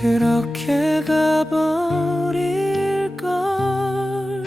그렇게 가버릴 걸?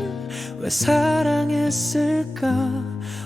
왜 사랑했을까?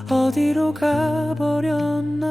어디로 가버렸나요?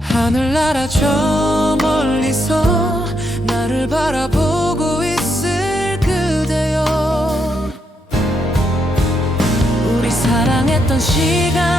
하늘나라 저 멀리서 나를 바라보고 있을 그대여. 우리 사랑했던 시간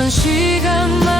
사랑했던 시간만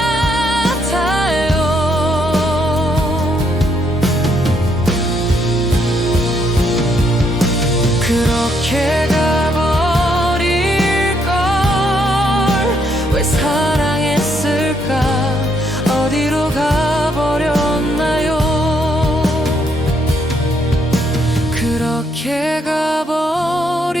그렇게 가버릴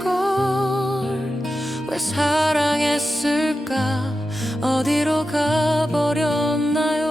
걸? 왜 사랑했을까? 어디로 가버렸나요?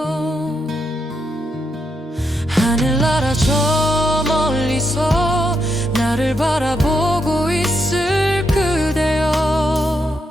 하늘나라 저 멀리서 나를 바라보고 있을 그대여.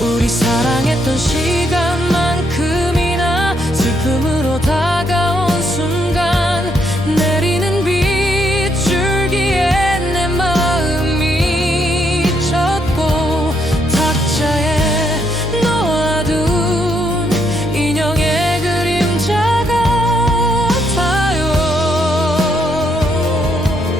우리 사랑했던 시간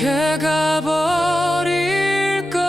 그렇게 가버릴 걸.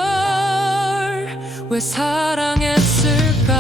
왜 사랑했을까?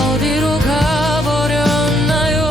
어디로 가버렸나요?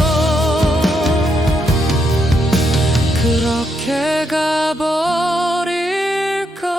그렇게 가버릴 걸.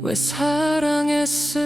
왜 사랑했을까?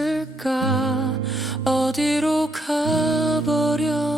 어디로 가버렸나요